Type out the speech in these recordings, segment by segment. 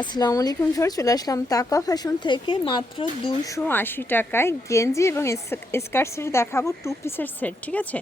আসসালামু আলাইকুম স্যার চলে আসলাম তাকা ফ্যাশন থেকে মাত্র দুশো আশি টাকায় গেঞ্জি এবং স্কার্ট সেট দেখাবো টু পিসের সেট ঠিক আছে?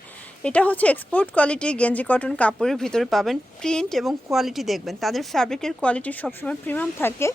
এটা হচ্ছে এক্সপোর্ট কোয়ালিটি গেঞ্জি কটন কাপড়ের ভিতরে পাবেন প্রিন্ট এবং কোয়ালিটি দেখবেন। তাদের ফ্যাব্রিকের কোয়ালিটি সবসময় প্রিমিয়াম থাকে।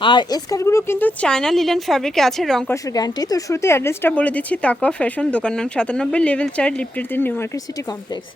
আর স্কার্টগুলো কিন্তু চায়না লিলেন ফ্যাব্রিকে আছে রং কষের তো শুরুতে অ্যাড্রেসটা বলে দিচ্ছি তাকা ফ্যাশন দোকান নং সাতানব্বই লেভেল চার লিফটের তিন নিউ মার্কেট সিটি কমপ্লেক্স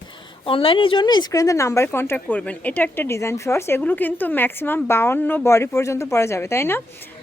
অনলাইনের জন্য স্ক্রিনে নাম্বার কন্ট্যাক্ট করবেন। এটা একটা ডিজাইন শর্টস এগুলো কিন্তু ম্যাক্সিমাম বাউন্ন বডি পর্যন্ত পরা যাবে, তাই না?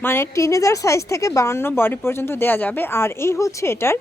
মানে টিনেজার সাইজ থেকে বাউন্ন বডি পর্যন্ত দেওয়া যাবে। আর এই হচ্ছে এটার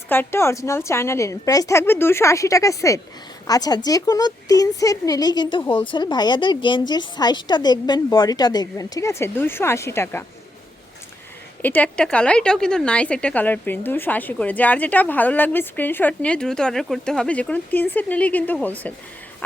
স্কার্টটা অরিজিনাল চায়না লিনেন প্রাইস থাকবে দুশো আশি টাকা সেট আচ্ছা যে কোনো তিন সেট নিলেই কিন্তু হোলসেল ভাইয়াদের গেঞ্জির সাইজটা দেখবেন বডিটা দেখবেন, ঠিক আছে? দুশো আশি টাকা। এটা একটা কালার এটাও কিন্তু নাইস একটা কালার প্রিন্ট দুশো আশি করে। যার যেটা ভালো লাগবে স্ক্রিনশট নিয়ে দ্রুত অর্ডার করতে হবে যে কোনো তিন সেট নিলেই কিন্তু হোলসেল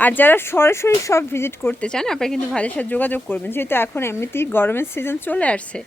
আর যারা সরাসরি সব ভিজিট করতে চান, আপনারা কিন্তু ভাইয়ের সাথে যোগাযোগ করবেন। যেহেতু এখন এমনিতেই গরমের সিজন চলে আসছে,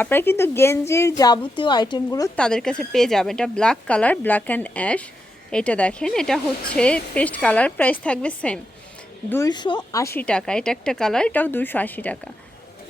আপনারা কিন্তু গেঞ্জির যাবতীয় আইটেমগুলো তাদের কাছে পেয়ে যাবেন। এটা black colour black and ash এটা দেখেন, এটা হচ্ছে পেস্ট কালার প্রাইস থাকবে সেম দুইশো আশি টাকা, এটা একটা কালার এটাও দুইশো আশি টাকা।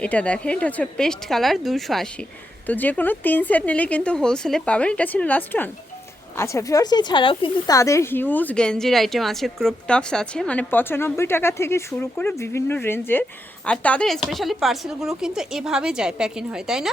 এটা দেখেন, এটা হচ্ছে পেস্ট কালার দুশো আশি। তো যে কোনো তিন সেট নিলে কিন্তু হোলসেলে পাবেন, এটা ছিল লাস্ট ওয়ান আচ্ছা ফিওর্স এছাড়াও কিন্তু তাদের হিউজ গেঞ্জির আইটেম আছে ক্রপ টপস আছে মানে পঁচানব্বই টাকা থেকে শুরু করে বিভিন্ন রেঞ্জের আর তাদের স্পেশালি পার্সেলগুলো কিন্তু এভাবে যায় প্যাকিং হয়, তাই না?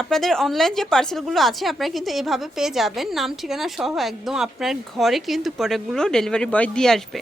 আপনাদের অনলাইন যে পার্সেলগুলো আছে, আপনারা কিন্তু এভাবে পেয়ে যাবেন। নাম, ঠিকানা সহ একদম আপনার ঘরে কিন্তু প্রোডাক্টগুলো ডেলিভারি বয় দিয়ে আসবে।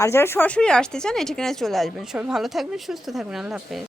আর যারা সরাসরি আসতে চান, এই ঠিকানায় চলে আসবেন। সবাই ভালো থাকবেন, সুস্থ থাকবেন। আল্লাহ হাফেজ।